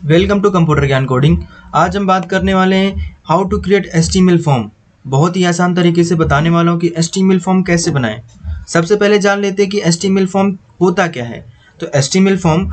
Welcome to computer Gyan coding. आज हम बात करने वाले हैं how to create as form बहुत ही आसान तरीके से बताने वाला हूँ कि एस फॉर्म कैसे बनाएँ। सबसे पहले जान लेते हैं कि एस फॉर्म होता क्या है। तो एस फॉर्म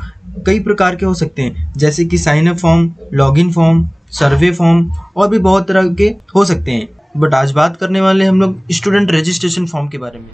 कई प्रकार के हो सकते हैं, जैसे कि sign up form login form survey form और भी बहुत तरह के हो सकते हैं। बट आज बात करने वाले हम लोग स्टूडेंट रजिस्ट्रेशन फॉर्म के बारे में।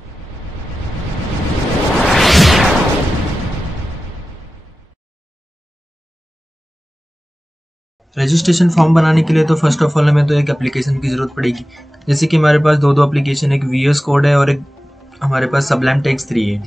रजिस्ट्रेशन फॉर्म बनाने के लिए तो फ़र्स्ट ऑफ़ ऑल हमें तो एक एप्लीकेशन की ज़रूरत पड़ेगी। जैसे कि हमारे पास दो दो एप्लीकेशन एक वी एस कोड है और एक हमारे पास सबलैम टेक्स थ्री है।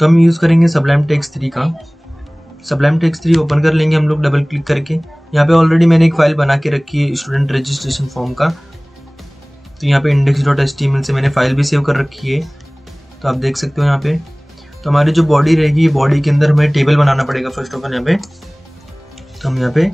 तो हम यूज़ करेंगे सबलैम टेक्स थ्री का। सबलैम टेक्स थ्री ओपन कर लेंगे हम लोग डबल क्लिक करके। यहाँ पे ऑलरेडी मैंने एक फ़ाइल बना के रखी है स्टूडेंट रजिस्ट्रेशन फॉर्म का। तो यहाँ पे इंडेक्स डॉट एस से मैंने फ़ाइल भी सेव कर रखी है। तो आप देख सकते हो यहाँ पे। तो हमारी जो बॉडी रहेगी बॉडी के अंदर हमें टेबल बनाना पड़ेगा फ़र्स्ट ऑफ़ ऑल यहाँ पे। तो हम यहाँ पे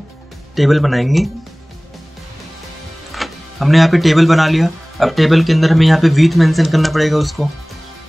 टेबल बनाएँगे। हमने यहाँ पे टेबल बना लिया। अब टेबल के अंदर हमें यहाँ पे वीथ मेंशन करना पड़ेगा उसको।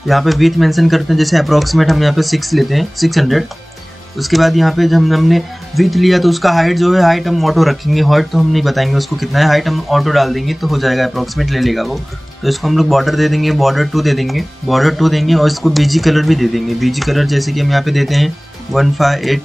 यहाँ पे वीथ मेंशन करते हैं, जैसे अप्रोक्सीमेट हम यहाँ पे सिक्स लेते हैं सिक्स हंड्रेड उसके बाद यहाँ पे जब हमने विथ लिया तो उसका हाइट जो है हाइट हम ऑटो रखेंगे। हाइट तो हम नहीं बताएँगे उसको कितना है। हाइट हम ऑटो डाल देंगे तो हो जाएगा अप्रोक्सीमेट ले लेगा वो। तो इसको हम लोग बॉर्डर दे देंगे बॉर्डर टू दे देंगे। बॉर्डर टू देंगे और इसको बीजी कलर भी दे देंगे। बीजी कलर जैसे कि हम यहाँ पे देते हैं one five eight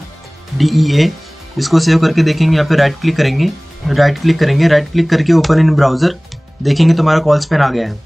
D E A इसको सेव करके देखेंगे, यहाँ पे राइट क्लिक करेंगे राइट क्लिक करेंगे राइट क्लिक करके ओपन इन ब्राउज़र देखेंगे तुम्हारा कॉल्स पेन आ गया है।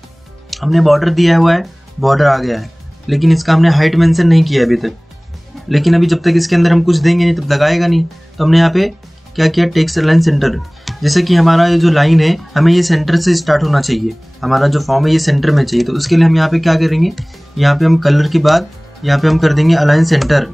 हमने बॉर्डर दिया हुआ है बॉर्डर आ गया है। लेकिन इसका हमने हाइट मेंशन नहीं किया अभी तक। लेकिन अभी जब तक इसके अंदर हम कुछ देंगे नहीं, तब लगाएगा नहीं। तो हमने यहाँ पे क्या किया टेक्स लाइन सेंटर जैसे कि हमारा ये जो लाइन है, हमें ये सेंटर से स्टार्ट होना चाहिए। हमारा जो फॉर्म है, ये सेंटर में चाहिए। तो उसके लिए हम यहाँ पे क्या करेंगे, यहाँ पे हम कलर के बाद, यहाँ पे हम कर देंगे align centre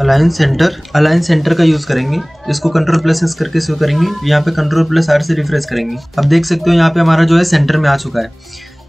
alliance centre alliance centre का यूज़ करेंगे। इसको कंट्रोल प्लस एस करके सेव करेंगे। यहाँ पे कंट्रोल प्लस आर से रिफ्रेश करेंगे। अब देख सकते हो यहाँ पे हमारा जो है सेंटर में आ चुका है।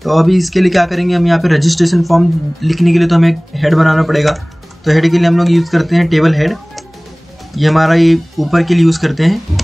तो अभी इसके लिए क्या करेंगे हम यहाँ पे रजिस्ट्रेशन फॉर्म लिखने के लिए तो हमें हेड बनाना पड़ेगा। तो हेड के लिए हम लोग यूज़ करते हैं टेबल हेड ये हमारा ये ऊपर के लिए यूज़ करते हैं।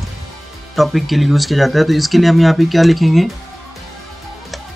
टॉपिक के लिए यूज़ किया जाता है। तो इसके लिए हम यहाँ पे क्या लिखेंगे?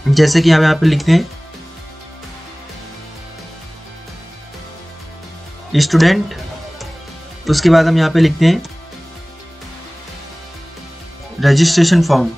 जैसे कि हम यहाँ पे लिखते हैं। स्टूडेंट उसके बाद हम यहाँ पे लिखते हैं रजिस्ट्रेशन फॉर्म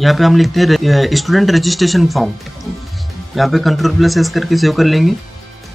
यहाँ पे हम लिखते हैं स्टूडेंट रजिस्ट्रेशन फॉर्म यहाँ पे कंट्रोल प्लस एस करके सेव कर लेंगे।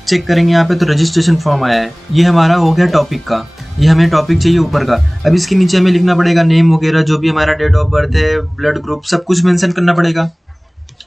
चेक करेंगे यहाँ पे तो रजिस्ट्रेशन फॉर्म आया है। ये हमारा हो गया टॉपिक का। ये हमें टॉपिक चाहिए ऊपर का। अब इसके नीचे हमें लिखना पड़ेगा नेम वगैरह, जो भी हमारा डेट ऑफ़ बर्थ है ब्लड ग्रुप सब कुछ मेंशन करना पड़ेगा।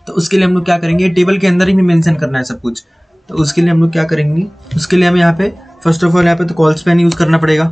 तो उसके लिए हम लोग क्या करेंगे? टेबल के अंदर ही मेंशन करना है सब कुछ। तो उसके लिए हम लोग क्या करेंगे? उसके लिए हम यहाँ पे फ़र्स्ट ऑफ़ ऑल यहाँ पे तो कॉल स्पेन यूज़ करना पड़ेगा।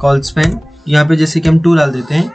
कॉल स्पेन यहाँ पे जैसे कि हम टू डाल देते हैं।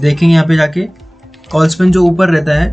देखेंगे यहाँ पे जाके कॉल स्पेन जो ऊपर रहता है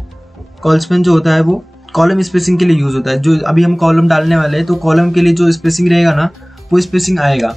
कॉल स्पेन जो होता है वो कॉलम स्पेसिंग के लिए यूज़ होता है। जो अभी हम कॉलम डालने वाले हैं तो कॉलम के लिए जो स्पेसिंग रहेगा ना, वो स्पेसिंग आएगा।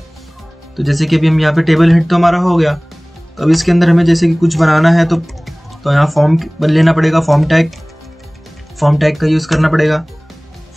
तो जैसे कि अभी हम यहाँ पे टेबल हेड तो हमारा हो गया। तो अब इसके अंदर हमें जैसे कि कुछ बनाना है तो तो यहाँ फॉर्म लेना पड़ेगा फॉर्म टैग फॉर्म टैग का यूज़ करना पड़ेगा।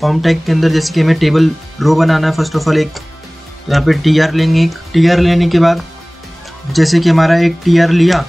फॉर्म टैग के अंदर जैसे कि हमें टेबल रो बनाना है फ़र्स्ट ऑफ़ ऑल एक तो यहाँ पे टी आर लेंगे एक टी आर लेने के बाद जैसे कि हमारा एक टी आर लिया,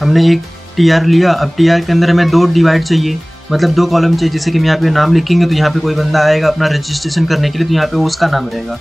हमने एक टी आर लिया, अब टी आर के अंदर हमें दो डिवाइड चाहिए मतलब दो कॉलम चाहिए, जैसे कि हम यहाँ पे नाम लिखेंगे तो यहाँ पे कोई बंदा आएगा अपना रजिस्ट्रेशन करने के लिए तो यहाँ पे उसका नाम रहेगा।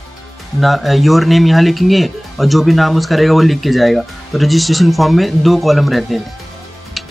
ना योर नेम यहाँ लिखेंगे और जो भी नाम उसका रहेगा वो लिख के जाएगा। तो रजिस्ट्रेशन फॉर्म में दो कॉलम रहते हैं।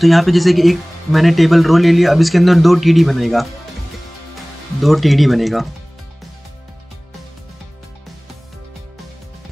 तो यहाँ पे जैसे कि एक मैंने टेबल रो ले लिया, अब इसके अंदर दो टीडी बनेगा। दो टीडी बनेगा।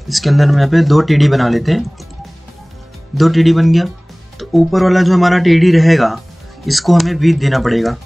इसके अंदर हम यहाँ पे दो टीडी बना लेते हैं। दो टीडी बन गया। तो ऊपर वाला जो हमारा टीडी रहेगा, इसको हमें वीथ देना पड़ेगा।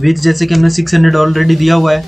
वीथ जैसे कि हमने 600 ऑलरेडी दिया हुआ है,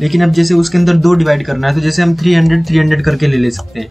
लेकिन अब जैसे उसके अंदर दो डिवाइड करना है तो जैसे हम 300 300 करके ले ले सकते हैं।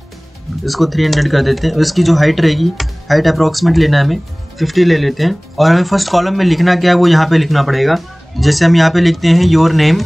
इसको 300 कर देते हैं। इसकी जो हाइट रहेगी हाइट अप्रोक्सीमेट लेना है हमें। 50 ले लेते हैं। और हमें फ़र्स्ट कॉलम में लिखना क्या है, वो यहाँ पे लिखना पड़ेगा। जैसे हम यहाँ पे लिखते हैं योर नेम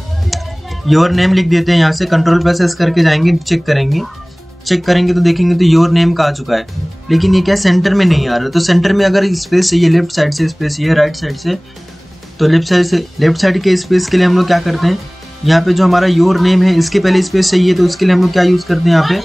योर नेम लिख देते हैं यहाँ से कंट्रोल प्लस एस करके जाएँगे चेक करेंगे। चेक करेंगे तो देखेंगे तो योर नेम का आ चुका है। लेकिन ये क्या सेंटर में नहीं आ रहा। तो सेंटर में अगर स्पेस चाहिए लेफ़्ट साइड से स्पेस चाहिए राइट साइड से तो लेफ़्ट साइड से लेफ़्ट साइड के स्पेस के लिए हम लोग क्या करते हैं? यहाँ पे जो हमारा योर नेम है, इसके पहले स्पेस चाहिए तो उसके लिए हम लोग क्या यूज़ करते हैं यहाँ पे?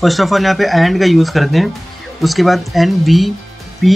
फ़र्स्ट ऑफ़ ऑल यहाँ पे एंड का यूज़ करते हैं। उसके बाद N B P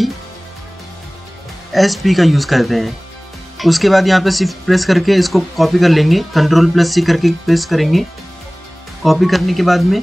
S P का यूज़ करते हैं। उसके बाद यहाँ पे सिर्फ़ प्रेस करके इसको कॉपी कर लेंगे। कंट्रोल प्लस सी करके प्रेस करेंगे। कॉपी करने के बाद में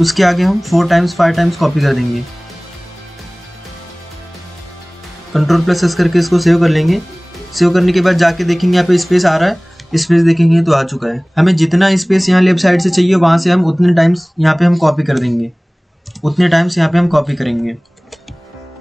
उसके आगे हम four times five times copy कर देंगे। कंट्रोल प्लस एस करके इसको सेव कर लेंगे। सेव करने के बाद जाके देखेंगे यहाँ पे स्पेस आ रहा है। स्पेस देखेंगे तो आ चुका है। हमें जितना स्पेस यहाँ लेफ़्ट साइड से चाहिए, वहाँ से हम उतने टाइम्स यहाँ पे हम कॉपी कर देंगे। उतने टाइम्स यहाँ पे हम कॉपी करेंगे।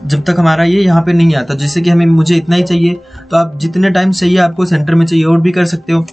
जब तक हमारा ये यहाँ पे नहीं आता, जैसे कि हमें मुझे इतना ही चाहिए तो आप जितने टाइम चाहिए आपको सेंटर में चाहिए और भी कर सकते हो।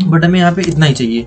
बट हमें यहाँ पे इतना ही चाहिए।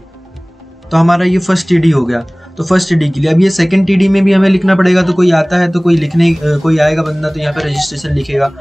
तो हमारा ये फ़र्स्ट टीडी हो गया। तो फ़र्स्ट टीडी के लिए अब ये सेकंड टीडी में भी हमें लिखना पड़ेगा तो कोई आता है तो कोई लिखने, कोई आएगा बंदा तो यहाँ पे रजिस्ट्रेशन लिखेगा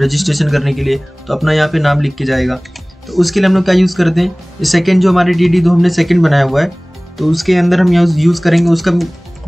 रजिस्ट्रेशन करने के लिए तो अपना यहाँ पे नाम लिख के जाएगा। तो उसके लिए हम लोग क्या यूज़ करते हैं? सेकेंड जो हमारे टी डी दो हमने सेकेंड बनाया हुआ है तो उसके अंदर हम यूज़ करेंगे, उसका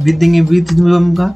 विद देंगे विथ का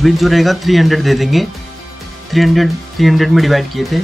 विथ जो रहेगा थ्री हंड्रेड दे देंगे। थ्री हंड्रेड थ्री हंड्रेड में डिवाइड किए थे।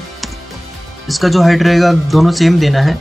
इसका जो हाइट रहेगा, दोनों सेम देना है।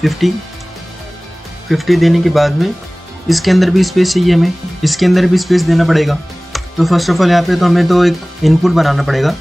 फिफ्टी फिफ्टी देने के बाद में, इसके अंदर भी स्पेस चाहिए हमें। इसके अंदर भी स्पेस देना पड़ेगा। तो फ़र्स्ट ऑफ़ ऑल यहाँ पे तो हमें तो एक इनपुट बनाना पड़ेगा।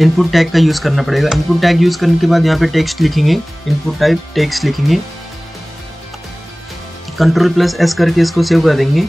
इनपुट टैग का यूज़ करना पड़ेगा। इनपुट टैग यूज़ करने के बाद यहाँ पे टेक्स्ट लिखेंगे। इनपुट टाइप टेक्स्ट लिखेंगे। कंट्रोल प्लस एस करके इसको सेव कर देंगे।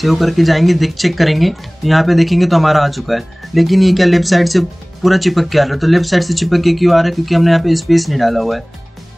सेव करके जाएँगे, देख चेक करेंगे तो यहाँ पे देखेंगे तो हमारा आ चुका है। लेकिन ये क्या लेफ़्ट साइड से पूरा चिपक के आ रहा है? तो लेफ़्ट साइड से चिपक के क्यों आ रहा है? क्योंकि हमने यहाँ पे स्पेस नहीं डाला हुआ है।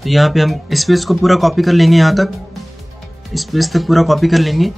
तो यहाँ पे हम स्पेस को पूरा कॉपी कर लेंगे यहाँ तक। स्पेस तक पूरा कॉपी कर लेंगे।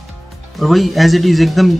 और वही एज इट इज़ एकदम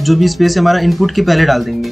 जो भी स्पेस है हमारा इनपुट के पहले डाल देंगे।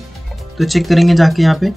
तो चेक करेंगे जाके यहाँ पे।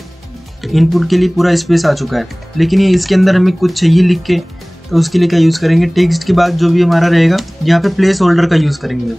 तो इनपुट के लिए पूरा स्पेस आ चुका है। लेकिन ये इसके अंदर हमें कुछ चाहिए लिख के तो उसके लिए क्या यूज़ करेंगे? टेक्स्ट के बाद जो भी हमारा रहेगा, यहाँ पे प्लेस होल्डर का यूज़ करेंगे।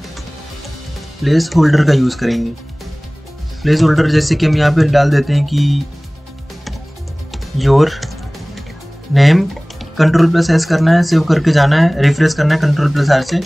प्लेस होल्डर का यूज़ करेंगे। प्लेस होल्डर जैसे कि हम यहाँ पे डाल देते हैं कि your name control plus S करना है सेव करके जाना है रिफ्रेश करना है कंट्रोल प्लस आर से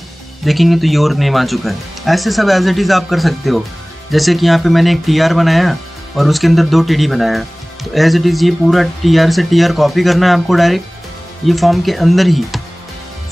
देखेंगे तो योर नेम आ चुका है। ऐसे सब एज इट इज़ आप कर सकते हो। जैसे कि यहाँ पे मैंने एक टीआर बनाया और उसके अंदर दो टीडी बनाया। तो एज इट इज़ ये पूरा टीआर से टीआर कॉपी करना है आपको डायरेक्ट ये फॉर्म के अंदर ही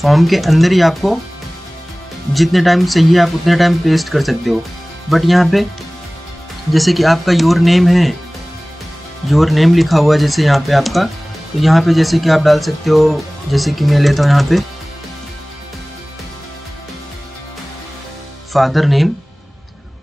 फॉर्म के अंदर ही आपको जितने टाइम चाहिए आप उतने टाइम पेस्ट कर सकते हो। बट यहाँ पे, जैसे कि आपका योर नेम है योर नेम लिखा हुआ है जैसे यहाँ पे आपका तो यहाँ पे जैसे कि आप डाल सकते हो, जैसे कि मैं लेता हूँ यहाँ पे फादर नेम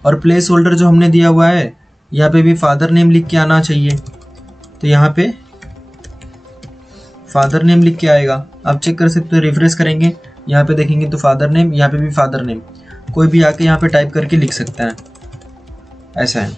और प्लेस होल्डर जो हमने दिया हुआ है, यहाँ पे भी फादर नेम लिख के आना चाहिए। तो यहाँ पे फादर नेम लिख के आएगा। आप चेक कर सकते हो रिफ्रेश करेंगे। यहाँ पे देखेंगे तो फादर नेम यहाँ पे भी फादर नेम कोई भी आके यहाँ पे टाइप करके लिख सकता है। ऐसा है।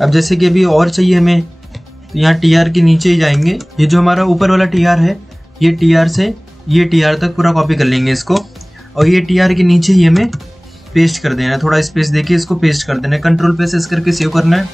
अब जैसे कि अभी और चाहिए हमें तो यहाँ टी के नीचे ही जाएँगे। ये जो हमारा ऊपर वाला टीआर है, ये टीआर से, ये टीआर तक पूरा कॉपी कर लेंगे इसको। और ये टीआर के नीचे ही हमें पेस्ट कर देना है। थोड़ा स्पेस देके इसको पेस्ट कर देना है। कंट्रोल पे सेस करके सेव करना है।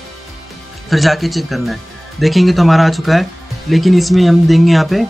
फिर जाके चेक करना है। देखेंगे तो हमारा आ चुका है। लेकिन इसमें हम देंगे यहाँ पे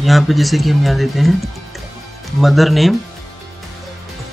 यहाँ पे जैसे कि हम यहाँ देते हैं मदर नेम,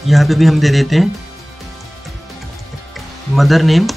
यहाँ पे भी हम दे देते हैं mother name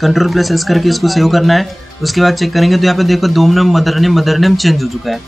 control plus S करके इसको सेव करना है। उसके बाद चेक करेंगे तो यहाँ पे देखो दो name mother name mother name change हो चुका है।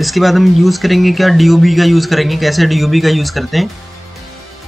इसके बाद हम यूज़ करेंगे क्या? डी का यूज़ करेंगे। कैसे डी का यूज़ करते हैं?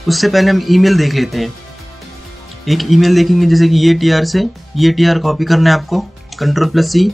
उससे पहले हम ईमेल देख लेते हैं। एक ईमेल देखेंगे जैसे कि ये टी से, ये टी कॉपी करना है आपको। कंट्रोल प्लस सी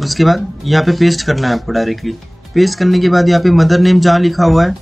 उसके बाद यहाँ पे पेस्ट करना है आपको डायरेक्टली पेस्ट करने के बाद यहाँ पे मदर नेम जहाँ लिखा हुआ है,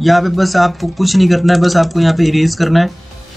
यहाँ पे बस आपको कुछ नहीं करना है, बस आपको यहाँ पे इरेज करना है,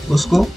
उसको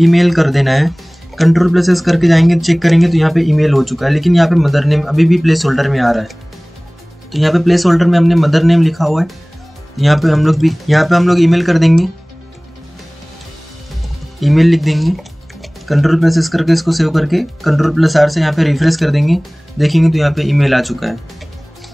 ईमेल कर देना है। कंट्रोल प्लेसेस करके जाएँगे चेक करेंगे तो यहाँ पे ईमेल हो चुका है, लेकिन यहाँ पे मदर नेम अभी भी प्लेस होल्डर में आ रहा है। तो यहाँ पे प्लेस होल्डर में हमने मदर नेम लिखा हुआ है। यहाँ पे हम लोग भी, यहाँ पे हम लोग ईमेल कर देंगे। ईमेल लिख देंगे। कंट्रोल प्लस एस करके, इसको सेव करके कंट्रोल प्लस आर से यहाँ पे रिफ्रेश कर देंगे। देखेंगे तो यहाँ पे ईमेल आ चुका है।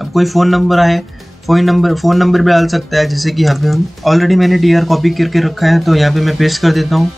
अब कोई फ़ोन नंबर आए फ़ोन नंबर फ़ोन नंबर भी डाल सकता है, जैसे कि यहाँ पे हम ऑलरेडी मैंने डीआर कॉपी करके रखा है तो यहाँ पे मैं पेस्ट कर देता हूँ।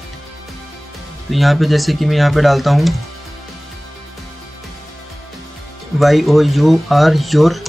तो यहाँ पे जैसे कि मैं यहाँ पे डालता हूँ। Y O U R your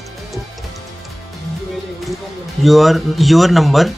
your your number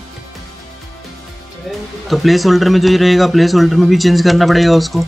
तो प्लेस होल्डर में जो ये रहेगा प्लेस होल्डर में भी चेंज करना पड़ेगा उसको।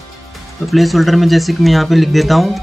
तो प्लेस होल्डर में जैसे कि मैं यहाँ पे लिख देता हूँ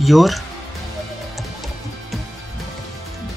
योर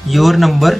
योर नंबर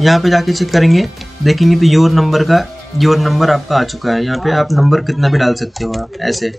यहाँ पे जाके चेक करेंगे। देखेंगे तो योर नंबर का योर नंबर आपका आ चुका है। यहाँ पे आप नंबर कितना भी डाल सकते हो आप, ऐसे।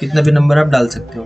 कितना भी नंबर आप डाल सकते हो।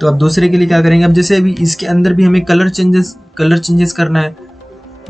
तो अब दूसरे के लिए क्या करेंगे? अब जैसे अभी इसके अंदर भी हमें कलर चेंजेस कलर चेंजेस करना है।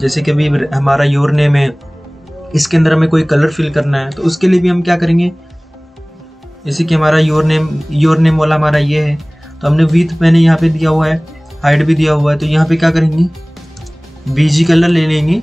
जैसे कि अभी हमारा योर नेम है। इसके अंदर हमें कोई कलर फिल करना है तो उसके लिए भी हम क्या करेंगे? जैसे कि हमारा योर नेम योर नेम वाला हमारा ये है तो हमने विथ मैंने यहाँ पे दिया हुआ है हाइट भी दिया हुआ है तो यहाँ पे क्या करेंगे? बीजी कलर ले लेंगे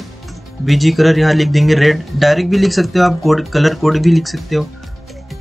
बीजी कलर यहाँ लिख देंगे रेड डायरेक्ट भी लिख सकते हो आप कोड कलर कोड भी लिख सकते हो।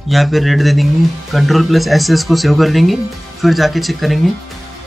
यहाँ पे रेड दे देंगे कंट्रोल प्लस एस एस को सेव कर लेंगे, फिर जाके चेक करेंगे,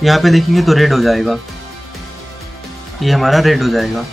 यहाँ पे देखेंगे तो रेड हो जाएगा। ये हमारा रेड हो जाएगा।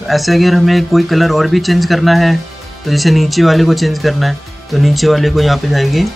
तो ऐसे अगर हमें कोई कलर और भी चेंज करना है तो जैसे नीचे वाले को चेंज करना है तो नीचे वाले को यहाँ पे जाएँगे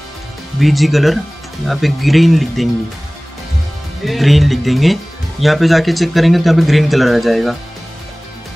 बीजी कलर यहाँ पे ग्रीन लिख देंगे। ग्रीन लिख देंगे। यहाँ पे जाके चेक करेंगे तो यहाँ पे ग्रीन कलर आ जाएगा।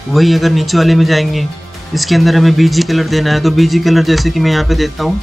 वही अगर नीचे वाले में जाएँगे, इसके अंदर हमें बीजी कलर देना है तो बीजी कलर जैसे कि मैं यहाँ पे देता हूँ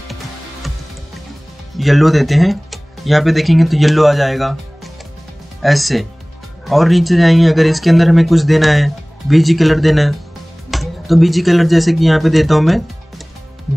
येलो देते हैं। यहाँ पे देखेंगे तो येलो आ जाएगा। ऐसे। और नीचे जाएँगे, अगर इसके अंदर हमें कुछ देना है बीजी कलर देना है। तो बीजी कलर जैसे कि यहाँ पे देता हूँ मैं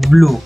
ब्लू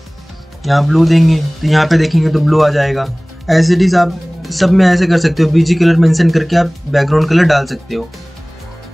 यहाँ ब्लू देंगे तो यहाँ पे देखेंगे तो ब्लू आ जाएगा। इट इज़ आप सब में ऐसे कर सकते हो। बीजी कलर मेंशन करके आप बैकग्राउंड कलर डाल सकते हो।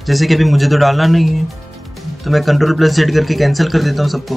जैसे कि अभी मुझे तो डालना नहीं है। तो मैं कंट्रोल प्लस जेड करके कैंसिल कर देता हूँ सबको।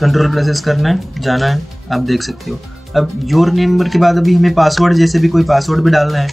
कंट्रोल प्लस करना है, जाना है, आप देख सकते हो। अब योर नेम के बाद अभी हमें पासवर्ड जैसे भी कोई पासवर्ड भी डालना है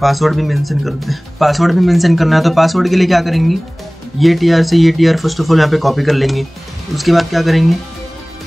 पासवर्ड भी मेंशन कर पासवर्ड भी मेंशन करना है तो पासवर्ड के लिए क्या करेंगे? ये टी से ये टी फ़र्स्ट ऑफ़ ऑल यहाँ पे कॉपी कर लेंगे। उसके बाद क्या करेंगे?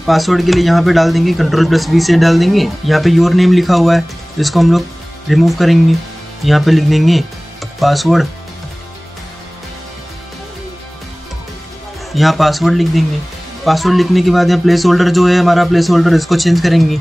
पासवर्ड के लिए यहाँ पे डाल देंगे कंट्रोल प्लस वी से डाल देंगे। यहाँ पे योर नेम लिखा हुआ है, इसको हम लोग रिमूव करेंगे। यहाँ पे लिख देंगे पासवर्ड यहाँ पासवर्ड लिख देंगे। पासवर्ड लिखने के बाद यहाँ प्लेस होल्डर जो है, हमारा प्लेस होल्डर इसको चेंज करेंगे।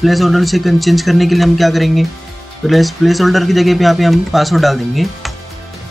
प्लेस होल्डर से चेंज करने के लिए हम क्या करेंगे? प्लेस प्लेस होल्डर की जगह पे यहाँ पे हम पासवर्ड डाल देंगे।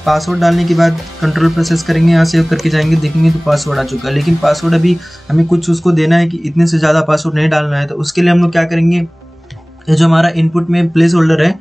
पासवर्ड डालने के बाद कंट्रोल प्रोसेस करेंगे, यहाँ सेव करके जाएँगे, देखेंगे तो पासवर्ड आ चुका है। लेकिन पासवर्ड अभी हमें कुछ उसको देना है कि इतने से ज़्यादा पासवर्ड नहीं डालना है तो उसके लिए हम लोग क्या करेंगे, ये जो हमारा इनपुट में प्लेस होल्डर है,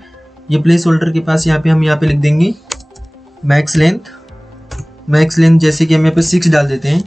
ये प्लेस होल्डर के पास यहाँ पे हम यहाँ पे लिख देंगे मैक्स लेंथ मैक्स लेंथ जैसे कि हम यहाँ पे सिक्स डाल देते हैं।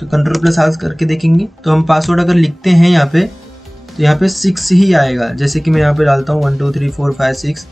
तो कंट्रोल प्लस आज करके देखेंगे। तो हम पासवर्ड अगर लिखते हैं यहाँ पे तो यहाँ पे सिक्स ही आएगा। जैसे कि मैं यहाँ पे डालता हूँ one two three four five six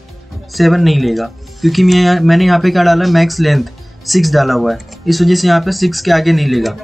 seven नहीं लेगा। क्योंकि मैं यहाँ, मैंने यहाँ पे क्या डाला? मैक्स लेंथ सिक्स डाला हुआ है। इस वजह से यहाँ पे सिक्स के आगे नहीं लेगा।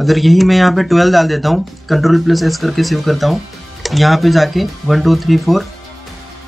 अगर यही मैं यहाँ पे ट्वेल्व डाल देता हूँ कंट्रोल प्लस एस करके सेव करता हूँ, यहाँ पे जाके वन टू थ्री फोर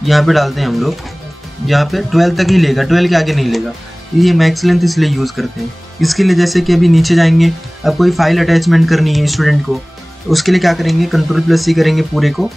यहाँ पे डालते हैं हम लोग। यहाँ पे ट्वेल्व तक ही लेगा। ट्वेल्व के आगे नहीं लेगा। ये मैक्स लेंथ इसलिए यूज़ करते हैं। इसके लिए जैसे कि अभी नीचे जाएँगे। अब कोई फ़ाइल अटैचमेंट करनी है स्टूडेंट को तो उसके लिए क्या करेंगे? कंट्रोल प्लस सी करेंगे पूरे को।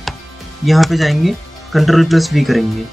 यहाँ पे जाएँगे कंट्रोल प्लस वी करेंगे।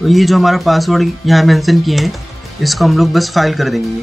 तो ये जो हमारा पासवर्ड यहाँ मेंशन किए हैं, इसको हम लोग बस फ़ाइल कर देंगे।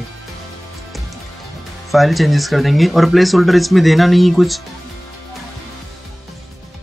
फ़ाइल चेंजेस कर देंगे और प्लेस होल्डर इसमें देना नहीं कुछ।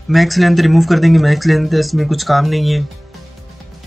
मैक्स लेंथ रिमूव कर देंगे। मैक्स लेंथ इसमें कुछ काम नहीं है।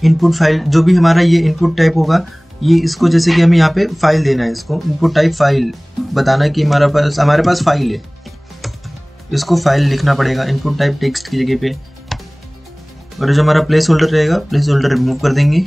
इनपुट फ़ाइल जो भी हमारा ये इनपुट टाइप होगा, ये इसको जैसे कि हमें यहाँ पे फ़ाइल देना है इसको। इनपुट टाइप फ़ाइल बताना कि हमारा पास हमारे पास फ़ाइल है। इसको फ़ाइल लिखना पड़ेगा इनपुट टाइप टेक्स्ट की जगह पे। और जो हमारा प्लेस होल्डर रहेगा प्लेस होल्डर रिमूव कर देंगे।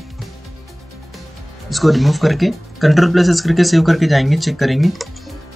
इसको रिमूव करके कंट्रोल प्लेस करके सेव करके जाएँगे चेक करेंगे।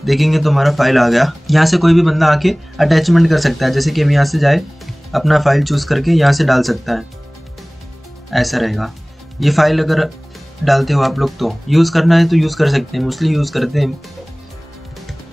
देखेंगे तो हमारा फ़ाइल आ गया। यहाँ से कोई भी बंदा आके अटैचमेंट कर सकता है, जैसे कि हम यहाँ से जाए, अपना फ़ाइल चूज़ करके यहाँ से डाल सकता है। ऐसा रहेगा। ये फ़ाइल अगर डालते हो आप लोग तो। यूज़ करना है तो यूज़ कर सकते हैं मोस्टली यूज़ करते हैं।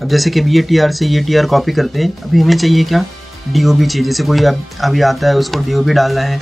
अब जैसे कि बी ए टी आर से ये टी आर कॉपी करते हैं, अभी हमें चाहिए क्या? डी ओ बी चाहिए। जैसे कोई अब, अभी आता है, उसको डी ओ बी डालना है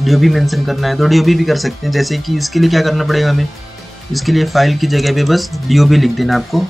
डी ओ बी मैंसन करना है तो डी ओ बी भी कर सकते हैं। जैसे कि इसके लिए क्या करना पड़ेगा हमें? इसके लिए फ़ाइल की जगह पे बस डी ओ बी लिख देना आपको।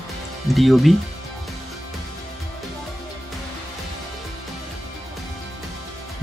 डी ओ बी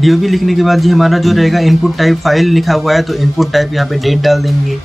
डीओबी लिखने के बाद जी हमारा जो रहेगा इनपुट टाइप फ़ाइल लिखा हुआ है तो इनपुट टाइप यहाँ पे डेट डाल देंगे।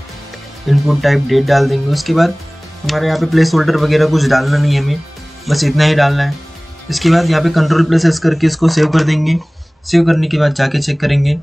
इनपुट टाइप डेट डाल देंगे। उसके बाद हमारे यहाँ पे प्लेस होल्डर वगैरह कुछ डालना नहीं है हमें, बस इतना ही डालना है। इसके बाद यहाँ पे कंट्रोल प्लस एस करके इसको सेव कर देंगे। सेव करने के बाद जाके चेक करेंगे।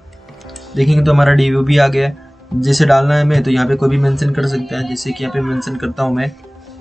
देखेंगे तो हमारा डी भी आ गया है। जैसे डालना है हमें तो यहाँ पे कोई भी मेंशन कर सकता है। जैसे कि यहाँ पे मेंशन करता हूँ मैं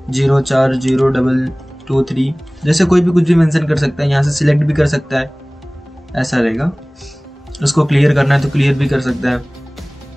ज़ीरो चार ज़ीरो डबल टू थ्री जैसे कोई भी कुछ भी मेंशन कर सकता है, यहाँ से सिलेक्ट भी कर सकता है। ऐसा रहेगा। उसको क्लियर करना है तो क्लियर भी कर सकता है।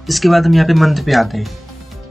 इसके बाद हम यहाँ पे मंथ पे आते हैं।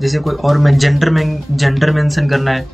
जैसे कोई और मैं जेंडर में जेंडर मेंशन करना है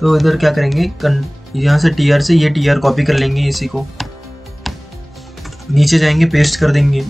तो इधर क्या करेंगे? कन यहाँ से टी से ये टी कॉपी कर लेंगे इसी को। नीचे जाएँगे पेस्ट कर देंगे।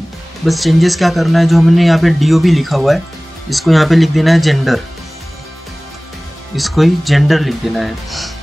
बस चेंजेस क्या करना है, जो हमने यहाँ पे डी लिखा हुआ है, इसको यहाँ पे लिख देना है जेंडर इसको ही जेंडर लिख देना है।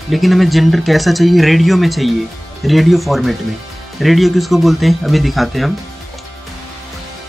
लेकिन हमें जेंडर कैसा चाहिए? रेडियो में चाहिए। रेडियो फॉर्मेट में। रेडियो किसको बोलते हैं? अभी दिखाते हैं हम।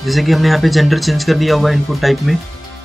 जैसे कि हमने यहाँ पे जेंडर चेंज कर दिया हुआ है इनपुट टाइप में।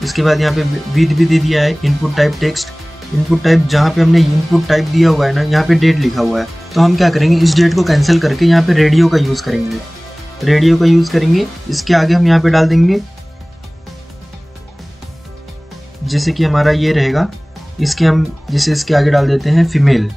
इसके बाद यहाँ पे विद भी दे दिया है input type text input type जहाँ पे हमने इनपुट टाइप दिया हुआ है ना, यहाँ पे डेट लिखा हुआ है। तो हम क्या करेंगे, इस डेट को कैंसिल करके यहाँ पे रेडियो का यूज़ करेंगे। रेडियो का यूज़ करेंगे, इसके आगे हम यहाँ पे डाल देंगे। जैसे कि हमारा ये रहेगा, इसके हम, जैसे इसके आगे डाल देते हैं फीमेल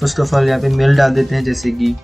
फ़र्स्ट ऑफ़ ऑल यहाँ पे मेल डाल देते हैं, जैसे कि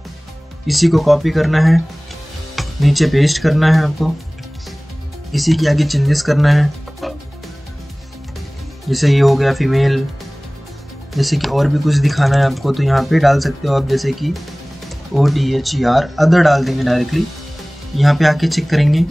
इसी को कॉपी करना है, नीचे पेस्ट करना है आपको इसी के आगे चेंजेस करना है। जैसे ये हो गया फीमेल जैसे कि और भी कुछ दिखाना है आपको तो यहाँ पे डाल सकते हो आप, जैसे कि O T H E R other डाल देंगे डायरेक्टली यहाँ पे आके चेक करेंगे,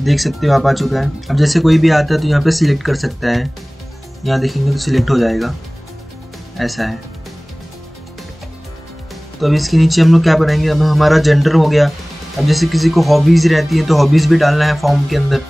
देख सकते हो आप आ चुका है। अब जैसे कोई भी आता है तो यहाँ पे सिलेक्ट कर सकता है। यहाँ देखेंगे तो सिलेक्ट हो जाएगा। ऐसा है। तो अब इसके नीचे हम लोग क्या बनाएँगे? अब हमारा जेंडर हो गया। अब जैसे किसी को हॉबीज़ रहती है तो हॉबीज़ भी डालना है फॉर्म के अंदर।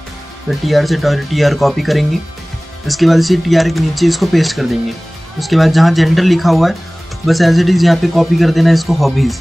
तो टी आर से टी आर कॉपी करेंगे। उसके बाद इसी टी आर के नीचे इसको पेस्ट कर देंगे। उसके बाद जहाँ जेंडर लिखा हुआ है, बस एज इट इज़ यहाँ पे कॉपी कर देना इसको हॉबीज़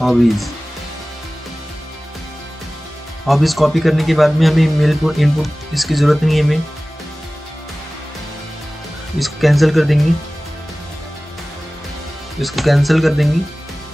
हॉबीज़ हॉबीज़ कॉपी करने के बाद में हमें मेल इनपुट इसकी ज़रूरत नहीं है हमें। इसको कैंसिल कर देंगे। इसको कैंसिल कर देंगे।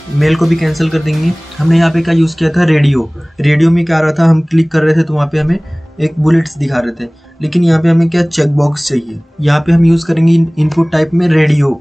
मेल को भी कैंसिल कर देंगे। हमने यहाँ पे क्या यूज़ किया था? रेडियो। रेडियो में क्या आ रहा था? हम क्लिक कर रहे थे तो वहाँ पे हमें एक बुलेट्स दिखा रहे थे। लेकिन यहाँ पे हमें क्या चेक बॉक्स चाहिए? यहाँ पे हम यूज़ करेंगे इनपुट टाइप में रेडियो।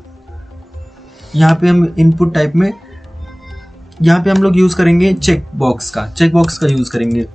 यहाँ पे हम इनपुट टाइप में यहाँ पे हम लोग यूज़ करेंगे चेक बॉक्स का। चेक बॉक्स का यूज़ करेंगे।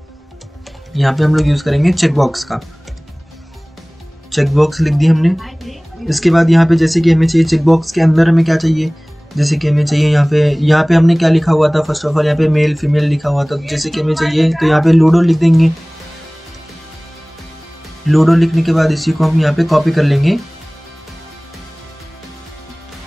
यहाँ पे हम लोग यूज़ करेंगे चेक बॉक्स का। चेक बॉक्स लिख दिया हमने। इसके बाद यहाँ पे जैसे कि हमें चाहिए चेक बॉक्स के अंदर हमें क्या चाहिए? जैसे कि हमें चाहिए यहाँ पे यहाँ पे हमने क्या लिखा हुआ था? फ़र्स्ट ऑफ़ ऑल यहाँ पे मेल फीमेल लिखा हुआ था। जैसे कि हमें चाहिए तो यहाँ पे लूडो लिख देंगे। लूडो लिखने के बाद इसी को हम यहाँ पे कॉपी कर लेंगे।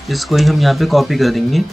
इसको ही हम यहाँ पे कॉपी कर देंगे।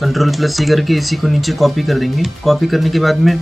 कंट्रोल प्लस सी करके इसी को नीचे कॉपी कर देंगे। कॉपी करने के बाद में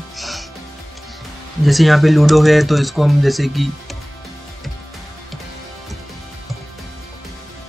जैसे यहाँ पे लूडो है तो इसको हम जैसे कि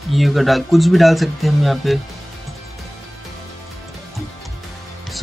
ये डाल, कुछ भी डाल सकते हैं हम यहाँ पे।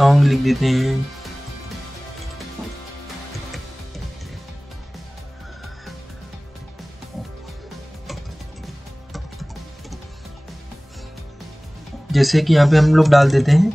सॉन्ग लिख देते हैं। जैसे कि यहाँ पे हम लोग डाल देते हैं।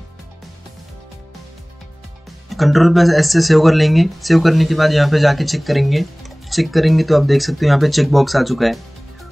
कंट्रोल प्लस एस से सेव कर लेंगे। सेव करने के बाद यहाँ पे जाके चेक करेंगे। चेक करेंगे तो आप देख सकते हो यहाँ पे चेक बॉक्स आ चुका है।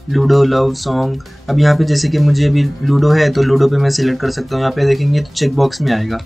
लूडो लव सॉन्ग अब यहाँ पे जैसे कि मुझे अभी लूडो है तो लूडो पे मैं सिलेक्ट कर सकता हूँ। यहाँ पे देखेंगे तो चेक बॉक्स में आएगा।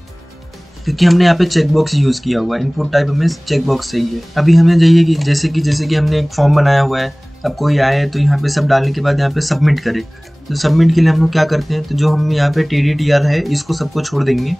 क्योंकि हमने यहाँ पे चेक बॉक्स यूज़ किया हुआ है। इनपुट टाइप हमें चेक बॉक्स चाहिए। अभी हमें चाहिए कि जैसे कि जैसे कि हमने एक फॉर्म बनाया हुआ है, अब कोई आए तो यहाँ पे सब डालने के बाद यहाँ पे सबमिट करे। तो सबमिट के लिए हम लोग क्या करते हैं तो जो हम यहाँ पे टी डी टी आर है, इसको सबको छोड़ देंगे।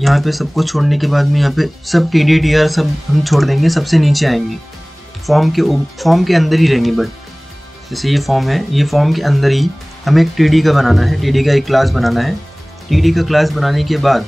यहाँ पे सबको छोड़ने के बाद में यहाँ पे सब टी डी टी आर सब हम छोड़ देंगे, सबसे नीचे आएँगे। फॉर्म के फॉर्म के अंदर ही रहेंगे बट। जैसे ये फॉर्म है, ये फॉर्म के अंदर ही हमें एक टीडी का बनाना है। टीडी का एक क्लास बनाना है। टीडी का क्लास बनाने के बाद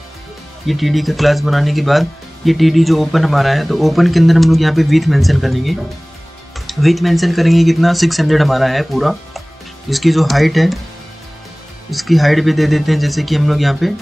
ये टी का क्लास बनाने के बाद ये टी जो ओपन हमारा है तो ओपन के अंदर हम लोग यहाँ पे विथ मेंशन करेंगे विथ मेंशन करेंगे कितना? 600 हमारा है पूरा। इसकी जो हाइट है, इसकी हाइट भी दे देते हैं, जैसे कि हम लोग यहाँ पे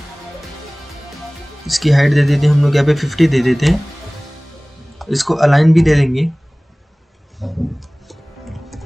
इसकी हाइट दे देते हैं, हम लोग यहाँ पे 50 दे देते हैं। इसको अलाइन भी दे देंगे।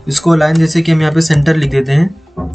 इसको अलाइन जैसे कि हम यहाँ पे सेंटर लिख देते हैं।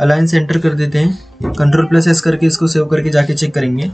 अलाइन सेंटर कर देते हैं। कंट्रोल प्लस एस करके इसको सेव करके जाके चेक करेंगे।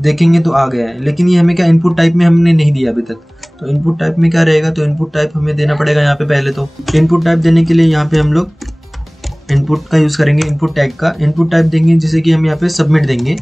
देखेंगे तो आ गया है। लेकिन ये हमें क्या इनपुट टाइप में हमने नहीं दिया अभी तक। तो इनपुट टाइप में क्या रहेगा? तो इनपुट टाइप हमें देना पड़ेगा यहाँ पे पहले तो। इनपुट टाइप देने के लिए यहाँ पे हम लोग इनपुट का यूज़ करेंगे इनपुट टैग का। इनपुट टाइप देंगे, जिसे कि हम यहाँ पे सबमिट देंगे।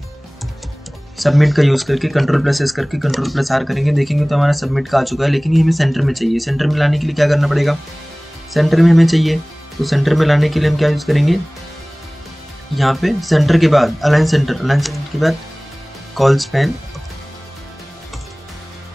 सबमिट का यूज़ करके कंट्रोल प्लस एस करके कंट्रोल प्लस आर करेंगे। देखेंगे तो हमारा सबमिट का आ चुका है, लेकिन ये हमें सेंटर में चाहिए। सेंटर में लाने के लिए क्या करना पड़ेगा? सेंटर में हमें चाहिए। तो सेंटर में लाने के लिए हम क्या यूज़ करेंगे? यहाँ पे सेंटर के बाद अलाइन सेंटर अलाइन सेंटर के बाद कॉल स्पैन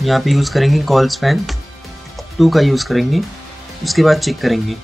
यहाँ पे यूज़ करेंगे कॉल स्पैन टू का यूज़ करेंगे. उसके बाद चेक करेंगे.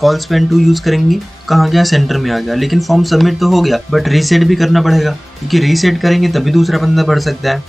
कॉल स्पैन टू यूज़ करेंगे. कहाँ गया? सेंटर में आ गया. लेकिन फॉर्म सबमिट तो हो गया बट रीसेट भी करना पड़ेगा, क्योंकि रीसेट करेंगे तभी दूसरा बंदा बढ़ सकता है।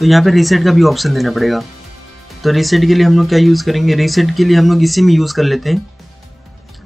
तो यहाँ पे रीसेट का भी ऑप्शन देना पड़ेगा। तो रीसेट के लिए हम लोग क्या यूज़ करेंगे? रीसेट के लिए हम लोग इसी में यूज़ कर लेते हैं।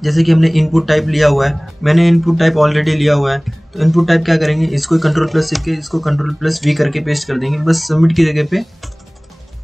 जैसे कि हमने इनपुट टाइप लिया हुआ है, मैंने इनपुट टाइप ऑलरेडी लिया हुआ है तो इनपुट टाइप क्या करेंगे? इसको कंट्रोल प्लस सीख के इसको कंट्रोल प्लस वी करके पेस्ट कर देंगे। बस सबमिट की जगह पे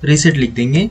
रीसेट लिख देंगे।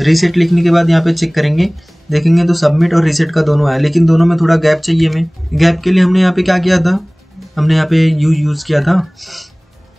रीसेट लिखने के बाद यहाँ पे चेक करेंगे। देखेंगे तो सबमिट और रीसेट का दोनों है, लेकिन दोनों में थोड़ा गैप चाहिए हमें। गैप के लिए हमने यहाँ पे क्या किया था? हमने यहाँ पे यू यूज़ किया था।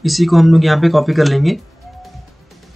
इसी को हम लोग यहाँ पे कॉपी कर लेंगे।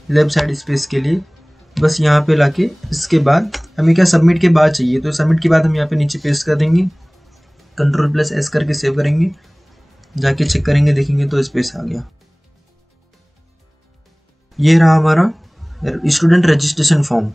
लेफ़्ट साइड स्पेस के लिए। बस यहाँ पे लाके इसके बाद हमें क्या सबमिट के बाद चाहिए? तो सबमिट के बाद हम यहाँ पे नीचे पेस्ट कर देंगे। कंट्रोल प्लस एस करके सेव करेंगे। जाके चेक करेंगे, देखेंगे तो स्पेस आ गया। ये रहा हमारा student registration form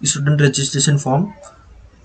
student registration form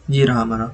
ये रहा हमारा।